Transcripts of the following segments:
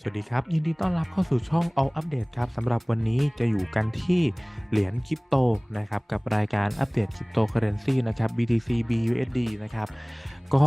สวัสดีครับ ยินดีต้อนรับเข้าสู่ช่อง All Update ครับสำหรับวันนี้จะอยู่กันที่เหรียญคริปโตนะครับ กับรายการอัปเดตคริปโตเคอเรนซีนะครับ BTC BUSD นะครับ ก็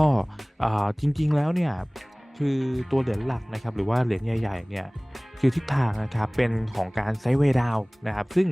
จริงๆแล้วเนี่ยคือตัวเหรียญหลักนะครับ หรือว่าเหรียญใหญ่ ๆ เนี่ยคือทิศทางนะครับเป็นของการไซด์เวดาวนะครับ ซึ่ง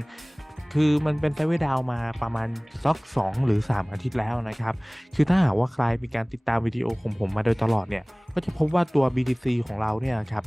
คือมันเป็นไซด์เวดาวมาประมาณสัก2หรือ 3 อาทิตย์แล้วนะครับ คือถ้าหากว่าใครมีการติดตามวิดีโอของผมมาโดยตลอดเนี่ย ก็จะพบว่าตัว BTC ของเราเนี่ยครับ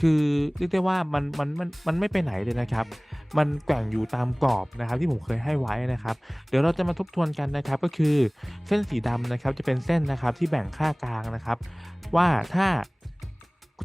คือเรียกได้ว่ามันมันมันมันไม่ไปไหนเลยนะครับ มันแกว่งอยู่ตามกรอบนะครับที่ผมเคยให้ไว้นะครับ เดี๋ยวเราจะมาทบทวนกันนะครับก็คือเส้นสีดำนะครับจะเป็นเส้นนะครับที่แบ่งค่ากลางนะครับ ว่าถ้า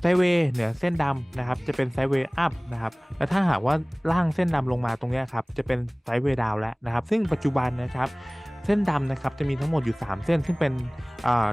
ไซเวย์เหนือเส้นดำนะครับ จะเป็นไซเวย์อัพนะครับ และถ้าหากว่าล่างเส้นดำลงมาตรงนี้ครับ จะเป็นไซเวย์ดาวแล้วนะครับ ซึ่งปัจจุบันนะครับ เส้นดำนะครับจะมีทั้งหมดอยู่ 3 เส้น ซึ่งเป็น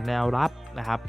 แนวรับนะครับ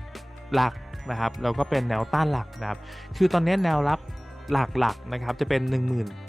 หลักนะครับ แล้วก็เป็นแนวต้านหลักนะครับ คือตอนนี้แนวรับหลักๆนะครับ จะเป็น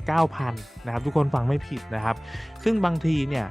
19,000นะครับ ทุกคนฟังไม่ผิดนะครับ ซึ่งบางทีเนี่ย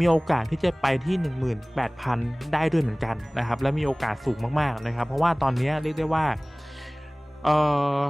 มีโอกาสที่จะไปที่ 18,000 ได้ด้วยเหมือนกันนะครับ และมีโอกาสสูงมากๆนะครับ เพราะว่าตอนนี้เรียกได้ว่า เอ่อ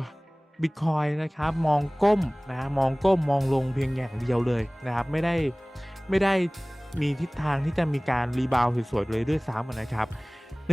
บิตคอยนะครับมองก้มนะมองก้มมองลงเพียงอย่างเดียวเลยนะครับ ไม่ได้ไม่ได้มีทิศทางที่จะมีการรีบาวสวยๆเลยด้วยซ้ำนะครับ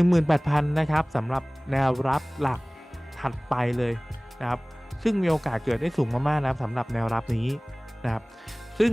18,000 นะครับสำหรับแนวรับหลักถัดไปเลยนะครับ ซึ่งมีโอกาสเกิดได้สูงมากๆนะครับสำหรับแนวรับนี้นะครับ ซึ่ง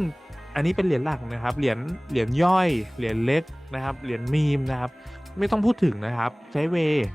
อันนี้เป็นเหรียญหลักนะครับ เหรียญเหรียญย่อย เหรียญเล็กนะครับ เหรียญมีมนะครับ ไม่ต้องพูดถึงนะครับใช้เวย์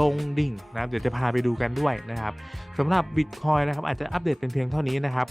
ลงดิ่งนะครับเดี๋ยวจะพาไปดูกันด้วยนะครับสำหรับ Bitcoin นะครับอาจจะอัปเดตเป็นเพียงเท่านี้นะครับ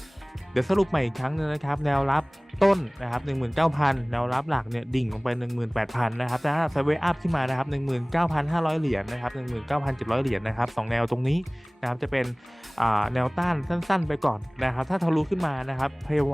เดี๋ยวสรุปใหม่อีกครั้งนึงนะครับแนวรับต้นนะครับ19,000 แนวรับหลักเนี่ยดิ่งลงไป 18,000นะครับแต่ถ้าไซเวอัพขึ้นมานะครับ19,500 เหรียญนะครับ19,700 เหรียญนะครับสองแนวตรงนี้นะครับจะเป็นแนวต้านสั้น ๆ ไปก่อนนะครับ ถ้าทะลุขึ้นมานะครับ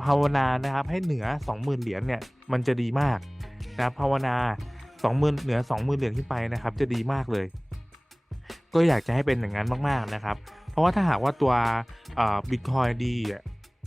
ภาวนานะครับให้เหนือ 20,000 เหรียญเนี่ยมันจะดีมากนะครับภาวนา20,000เหนือ 20,000 เหรียญขึ้นไปนะครับจะดีมากเลย ก็อยากจะให้เป็นอย่างนั้นมากๆนะครับ เพราะว่าถ้าหากว่าตัวบิตคอยดี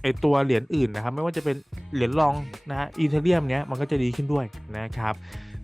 ไอตัวเหรียญอื่นนะครับ ไม่ว่าจะเป็นเหรียญรองนะฮะอีเทเรียมเนี้ยมันก็จะดีขึ้นด้วยนะครับ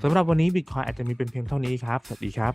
สำหรับวันนี้บิตคอยอาจจะมีเป็นเพียงเท่านี้ครับ สวัสดีครับ